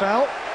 Foul.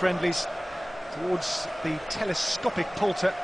Friendlies towards the telescopic Polter.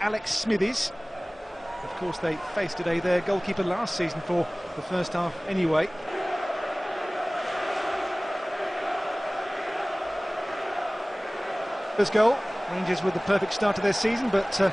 Alex Smithies. Of course, they faced today their goalkeeper last season for the first half anyway. First goal, Rangers with the perfect start to their season, but uh,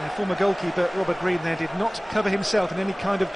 their former goalkeeper Robert Green there did not cover himself in any kind of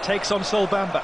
takes on Sol Bamba.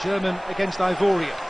German against Ivorian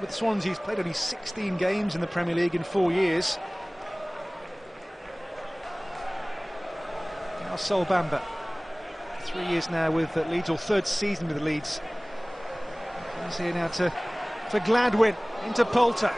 with Swansea. He's played only 16 games in the Premier League in four years. Now Sol Bamba, three years now with uh, Leeds, or third season with the Leeds. He's here now to for Gladwin into Polter.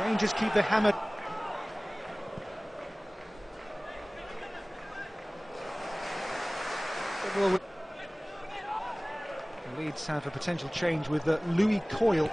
Rangers keep the hammer. Have a potential change with uh, Lewie Coyle.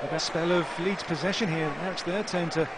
The best spell of Leeds possession here. Now it's their turn to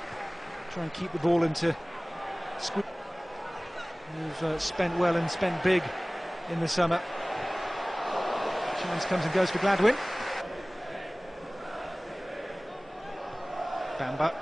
try and keep the ball into squeeze. Who've uh, spent well and spent big in the summer. Chance comes and goes for Gladwin. Bamba.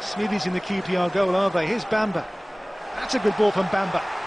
Smithies in the QPR goal, are they? Here's Bamba. That's a good ball from Bamba.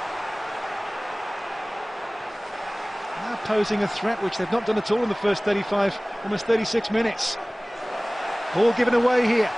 Now posing a threat, which they've not done at all in the first 35, almost 36 minutes. Ball given away here.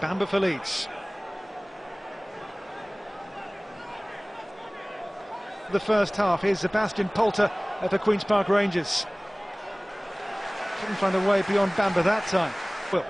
Bamba for Leeds. The first half, here's Sebastian Polter the Queen's Park Rangers. Couldn't find a way beyond Bamba that time. Well,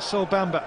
Sol Bamba.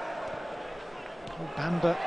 Oh, Bamba.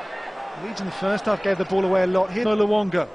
Leeds in the first half gave the ball away a lot. Here, Luongo.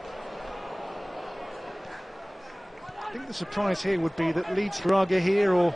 I think the surprise here would be that Leeds Braga here, or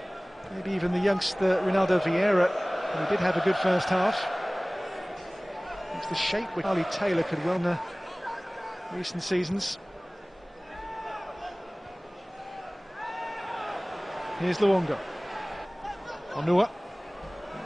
maybe even the youngster Ronaldo Vieira, who did have a good first half. It's the shape which Charlie Taylor could well know recent seasons. Here's Luongo. Onuoha.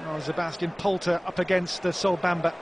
Oh, Sebastian Polter up against uh, Sol Bamba.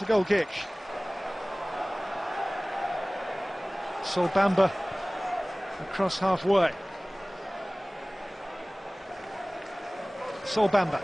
A goal kick. Sol Bamba across halfway. Sol Bamba.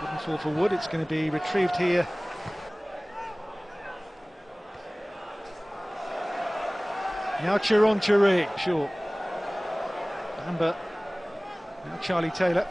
Didn't fall for Wood, it's going to be retrieved here. Now Tjaronn Chery, sure. Bamba. Now Charlie Taylor.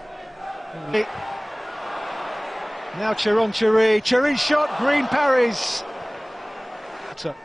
Now Tjaronn Chery. Chery shot, Green parries.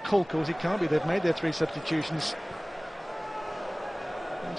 Call cause, it can't be. They've made their three substitutions.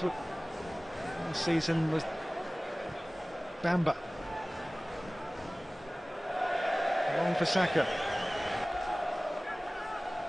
The season was Bamba. Long for Sacko.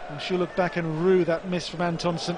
And she'll look back and rue that miss from Antonsson.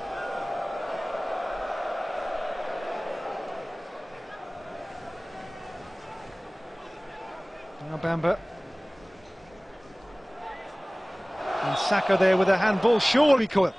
Bamba. And Sacko there with a handball. Surely Coyle.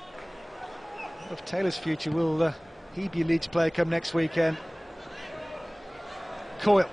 Of Taylor's future, will uh, he be Leeds player come next weekend? Coyle.